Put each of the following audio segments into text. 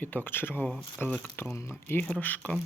І так, чергова електронна іграшка.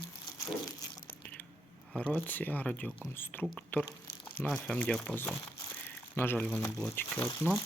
Рація, радіоконструктор на FM діапазон. На жаль, вона була тільки одна.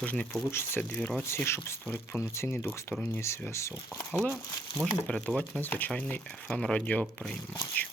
Тож не вийде дві рації, щоб створити повноцінний двосторонній зв'язок. Але можна передавати на звичайний FM радіоприймач.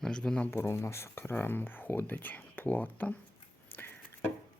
Значить, До набору у нас окремо входить плата.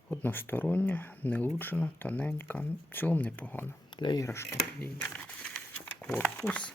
Одностороння, нелуджена, тоненька. В цілому непогано. Для іграшки. Корпус.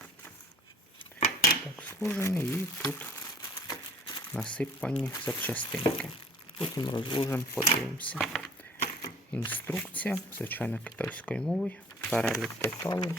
Так, сложений і тут насипані запчастинки. Потім розложимо, подивимося. Інструкція, звичайно, китайською мовою, перелік деталей.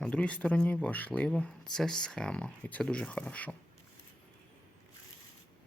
На другій стороні важливо це схема. І це дуже хорошо.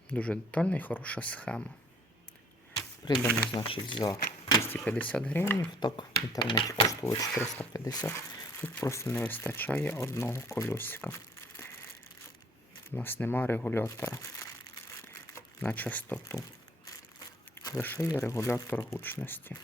Дуже детальна і хороша схема. Придано, значить, за 250 гривень. Так в інтернеті коштувало 450. Тут просто не вистачає одного колесика. У нас немає регулятора на частоту. Лише є регулятор гучності.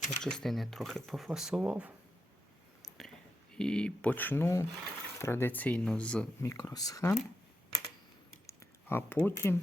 Частини трохи пофасував. І почну традиційно з мікросхем, а потім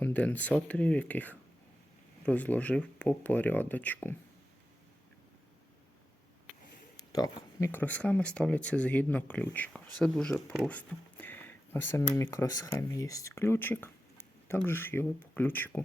конденсаторів, яких розложив по порядочку. Так, мікросхеми ставляться згідно ключика. Все дуже просто. На самій мікросхемі є ключик. Також його по ключику,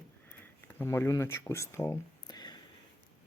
як на малюночку ставимо.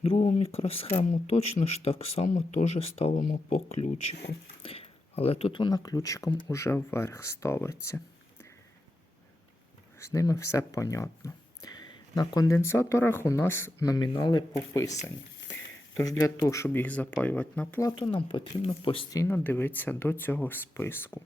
Другу мікросхему точно ж так само теж ставимо по ключику. Але тут вона ключиком уже вверх ставиться. З ними все понятно. На конденсаторах у нас номінали пописані. Тож для того, щоб їх запаювати на плату, нам потрібно постійно дивитися до цього списку.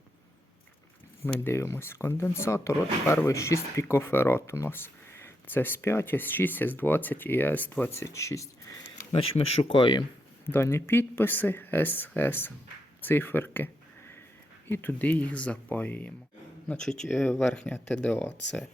Ми дивимося конденсатор. От перший 6 пікоферат у нас. Це S5, S6, S20 і S26. Значить, ми шукаємо дані підписи, SS, циферки. І туди їх запаюємо. Значить, е, верхня ТДО це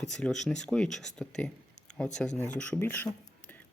підсилювач низької частоти, а оця знизу, що більше,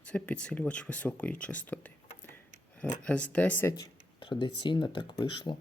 це підсилювач високої частоти. Е, S10 традиційно так вийшло,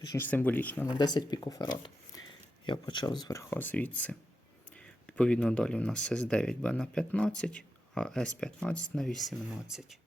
точніше символічно, на 10 пікоферат. Я почав зверху звідси. Відповідно, далі у нас S9B на 15, а S15 на 18.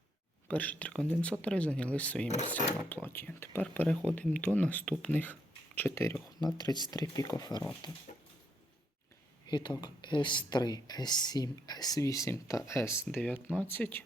Перші три конденсатори зайняли свої місця на платі. Тепер переходимо до наступних чотирьох на 33 пікоферати. І так, S3, S7, S8 та S19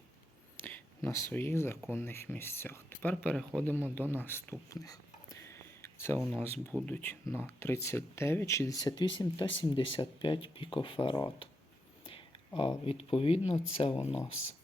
на своїх законних місцях. Тепер переходимо до наступних. Це у нас будуть на 39, 68 та 75 пікофарад. А відповідно це у нас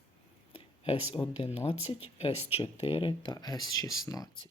S11, S4 та S16.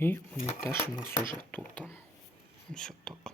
І вони теж у нас уже тут. Ось так.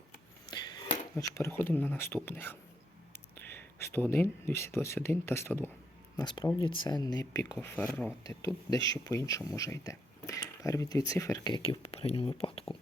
Значить, переходимо на наступних. 101, 221 та 102. Насправді це не пікоферати. Тут дещо по-іншому вже йде. Перві дві циферки, які в попередньому випадку,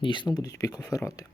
дійсно будуть пікоферати.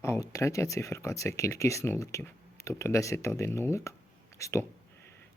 А от третя циферка це кількість нуликів. Тобто 10 та 1 нулик 100.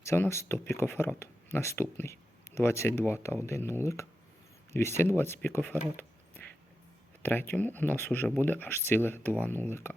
Це у нас 100 пікоферат. Наступний 22 та 1 нулик 220 пікоферат. В третьому у нас вже буде аж цілих 2 нулика.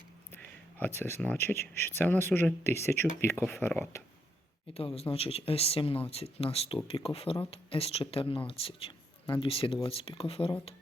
А це значить, що це у нас уже 1000 пікоферат. І так, значить, S17 на 100 пікоферат, S14 на 220 пікоферат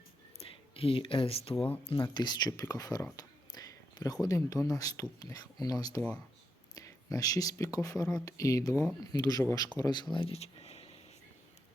і S2 на 1000 пікоферат. Переходимо до наступних. У нас 2 на 6 пікоферат і 2 дуже важко розглядіти.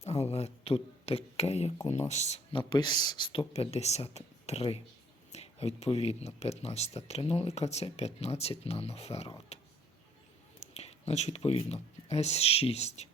Але тут таке, як у нас напис 153. Відповідно, 15 та 3 нолика це 15 наноферат. Значить, відповідно, S6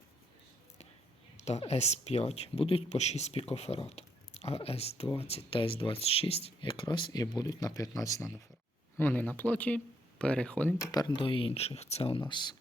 та S5 будуть по 6 пікоферат, а S20 та S26 якраз і будуть на 15 наноферат. Вони на плоті. Переходимо тепер до інших. Це у нас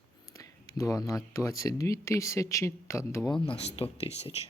2 на 22 тисячі та 2 на 100 тисяч.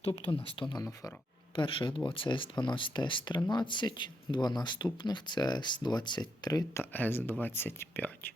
Тобто на 100 наноферат. Перших два це S12 та S13, два наступних це S23 та S25.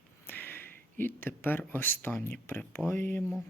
І тепер останні припаюємо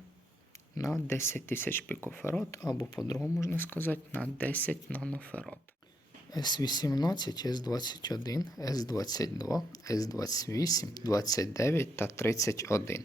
на 10 тисяч пікофарад, або по-другому можна сказати, на 10 нанофарад. С18, С21, С22, С28, 29 та 31.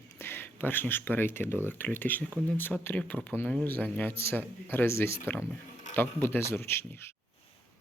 Перш ніж перейти до електролітичних конденсаторів, пропоную зайнятися резисторами. Так буде зручніше.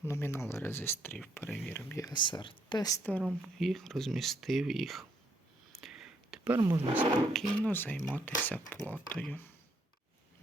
Номінали резисторів перевірив ЄСР тестером і розмістив їх. Тепер можна спокійно займатися платою.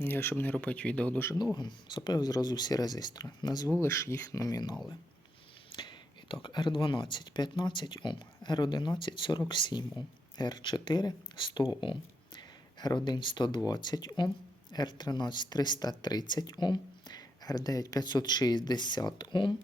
Я, щоб не робити відео дуже довгим, запив зразу всі резистори. Назву лише їх номінали. І так, R12 15 Ом, R11 47 Ом, R4 100 Ом, R1 120 Ом, R13 330 Ом, R9 560 Ом,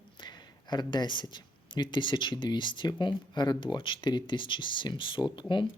R10 2200 Ом, R2 4700 Ом,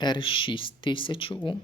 R6 1000 Ом,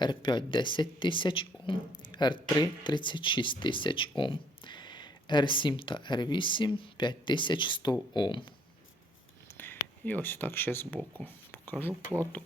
R5 10 тисяч Ом, R3 36 тисяч Ом, R7 та R8 5100 Ом. І ось так ще збоку покажу плату,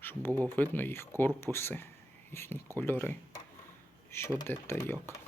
щоб було видно їх корпуси, їхні кольори, що де та як.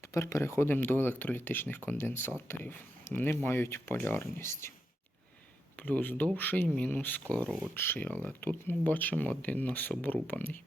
Тепер переходимо до електролітичних конденсаторів. Вони мають полярність. Плюс довший, мінус коротший. Але тут ми бачимо один нас обрубаний.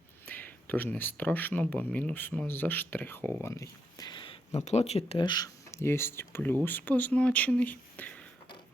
Тож не страшно, бо мінус у нас заштрихований. На платі теж є плюс позначений.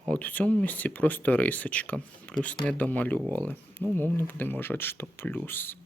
А от в цьому місці просто рисочка. Плюс не домалювали. Ну, умовно будемо вважати, що плюс.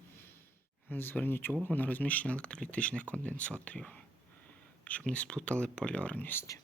Зверніть увагу на розміщення електролітичних конденсаторів, щоб не сплутали полярність.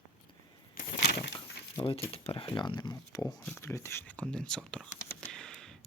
Так, давайте тепер глянемо по електролітичних конденсаторах.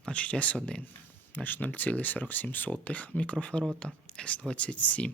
Значить, S1 значить 0,47 мікрофарада, S27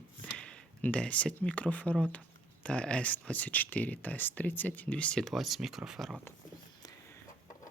10 мікрофарад та S24 та S30 220 мікрофарад.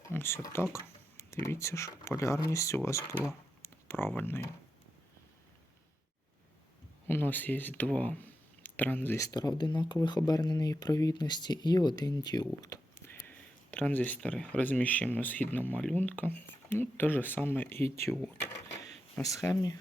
Ось отак. Дивіться, що полярність у вас була правильною. У нас є два транзистора одинакових оберненої провідності і один діод. Транзистори розміщуємо згідно малюнка. Ну, те же саме і діод. На схемі.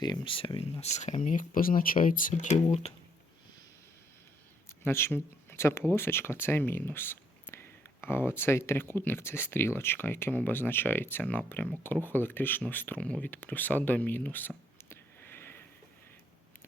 Дивимося він на схемі, як позначається діод. Ця полосочка це мінус. А оцей трикутник це стрілочка, яким обозначається напрямок руху електричного струму від плюса до мінуса.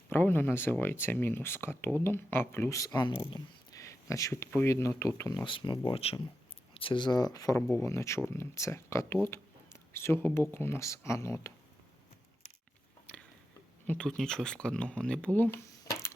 Правильно називається мінус катодом, а плюс анодом. Значить, відповідно, тут у нас ми бачимо це зафарбоване чорним. Це катод. З цього боку у нас анод. Ну, Тут нічого складного не було.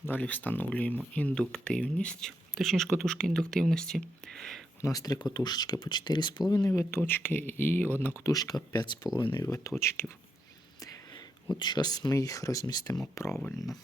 Далі встановлюємо індуктивність, точніше катушки індуктивності. У нас три катушечки по 4,5 виточки і одна катушка 5,5 виточків. От зараз ми їх розмістимо правильно.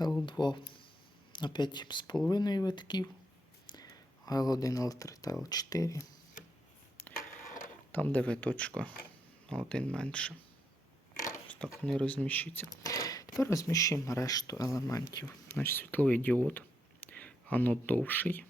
L2 на 5,5 витків, L1, L3 та L4. Там, де виточка на один менше. Ось так вони розміщуються. Тепер розміщуємо решту елементів. Значить, світловий діод, анод довший,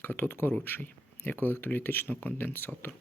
катод коротший, як електролітичного конденсатора.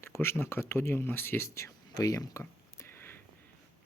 Також на катоді у нас є виємка.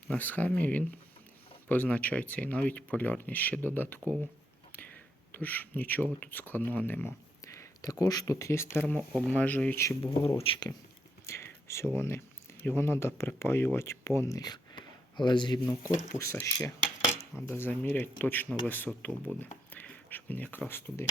На схемі він позначається і навіть полярність ще додатково. Тож нічого тут складного нема. Також тут є термообмежуючі бугорочки. Все вони. Його треба припаювати по них. Але згідно корпуса ще треба заміряти точно висоту буде, щоб він якраз туди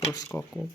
проскакував.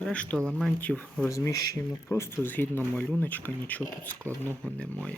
Решту елементів розміщуємо просто згідно малюночка, нічого тут складного немає.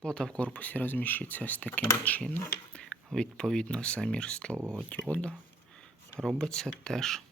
Плата в корпусі розміщується ось таким чином. Відповідно, замір столового діода робиться теж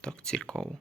так цікаво.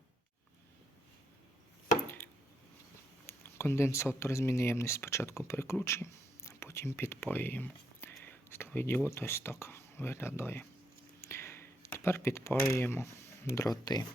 Конденсатор зміни ємність спочатку прикручуємо, потім підпаюємо. Столовий діод ось так виглядає. Тепер підпаюємо дроти.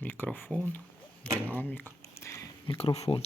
Мікрофон, динамік. Мікрофон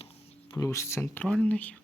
плюс центральний,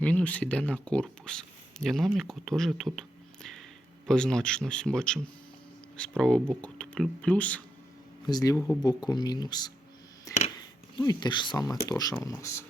мінус йде на корпус. Динаміку теж тут позначено бачимо. З правого боку плюс, з лівого боку мінус. Ну і те ж саме теж у нас.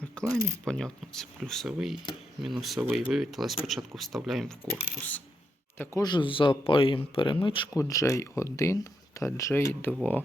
Наклеймінг, понятно, це плюсовий, мінусовий вивід, але спочатку вставляємо в корпус. Також запаюємо перемичку J1 та J2.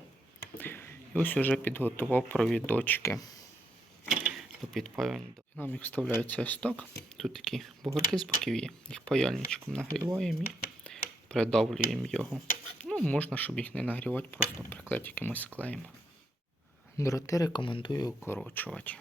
І ось уже підготував провідочки до підпаювання. Динамік вставляється ось так. Тут такі бугорки з боків є. Їх паяльничком нагріваємо і придавлюємо його. Ну, можна, щоб їх не нагрівати, просто приклеїти якимось клеєм. Дроти рекомендую укорочувати,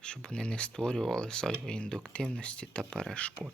щоб вони не створювали зайвої індуктивності та перешкод.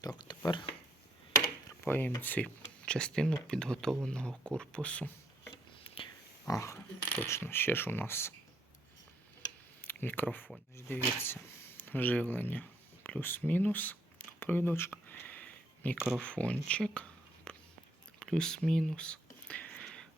Так, тепер припаємо цю частину підготовленого корпусу. Ах, точно, ще ж у нас мікрофон. Дивіться, живлення плюс-мінус провідочка, мікрофончик плюс-мінус.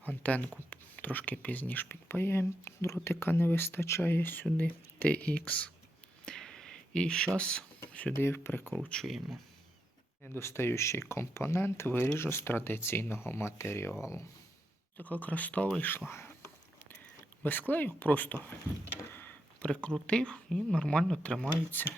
Антенку трошки пізніше підпаємо, дротика не вистачає сюди, TX. І зараз сюди прикручуємо. Недостаючий компонент виріжу з традиційного матеріалу. Така красота вийшла. Без клею просто прикрутив і нормально тримається.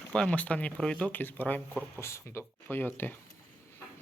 Припаємо останній провідок і збираємо корпус до паяти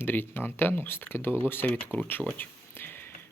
дріт на антенну, все-таки довелося відкручувати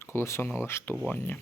колесо налаштування.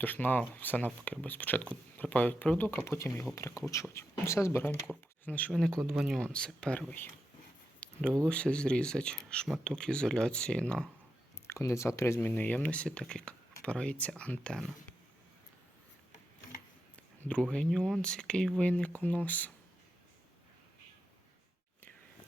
Тож на все навпаки. Спочатку припаювати провідок, а потім його прикручувати. Ну, Все, збираємо корпус. Значить, виникло два нюанси. Перший. Довелося зрізати шматок ізоляції на конденсатори змінної ємності, так як впирається антенна. Другий нюанс, який виник у нас.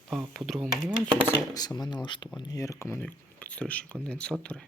А по другому нюансу це саме налаштування. Я рекомендую підстрочні конденсатори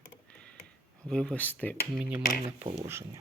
вивести у мінімальне положення,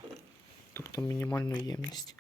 тобто мінімальну ємність.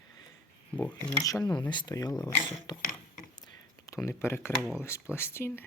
Бо ізначально вони стояли ось отак. Тобто вони перекривались пластини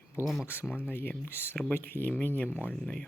і була максимальна ємність. Зробити її мінімальною.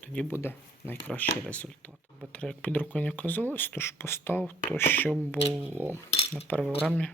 Тоді буде найкращий результат. Батарея під рукою не оказалось, тож постав то, що було на перше.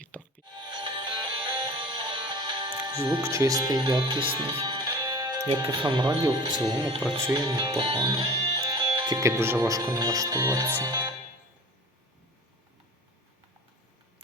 І так. Звук чистий, якісний. Як FM радіо в цілому працює непогано. Тільки дуже важко налаштуватися.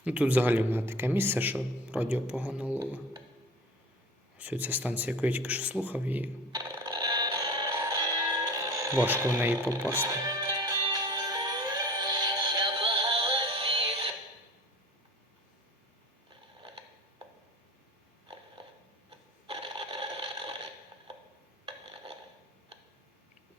Ну, тут взагалі в мене таке місце, що радіо погано ловить. Ось ця станція, яку я тільки що слухав, і важко в неї попасти.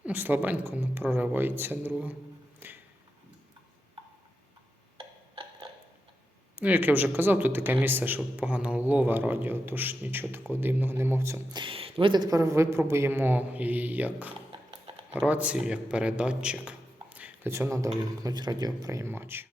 Ну, слабенько, але проривається друга. Ну, як я вже казав, тут таке місце, що погано лове радіо, тож нічого такого дивного нема в цьому. Давайте тепер випробуємо її як рацію, як передатчик. Для цього треба вимкнути радіоприймач.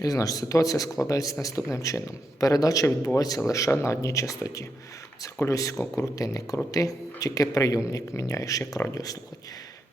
І знаєш, ситуація складається наступним чином. Передача відбувається лише на одній частоті. Це колесико крути, не крути, тільки прийомник міняєш, як радіо.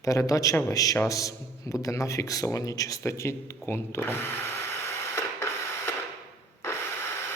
Передача весь час буде на фіксованій частоті контуром.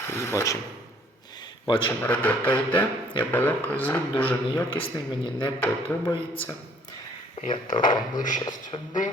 Тобто бачимо. Бачимо, робота йде. Я балакаю, звук дуже неякісний, мені не подобається. Я трохи ближче сюди,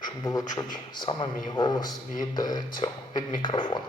щоб було чути саме мій голос від е, цього, від мікрофона.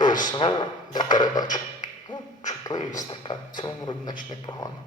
І знову для передачі. Ну, чутливість така, в вроді наче непогано.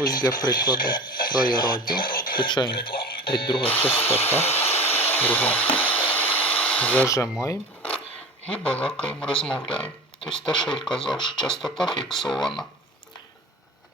Ось для прикладу Роя радіо. Включаємо друга частота, друга зажимаємо і балакаємо, розмовляємо. Тобто те, що я казав, що частота фіксована.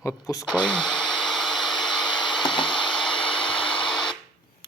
Отпускаємо.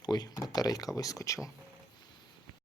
Ой, батарейка вискочила.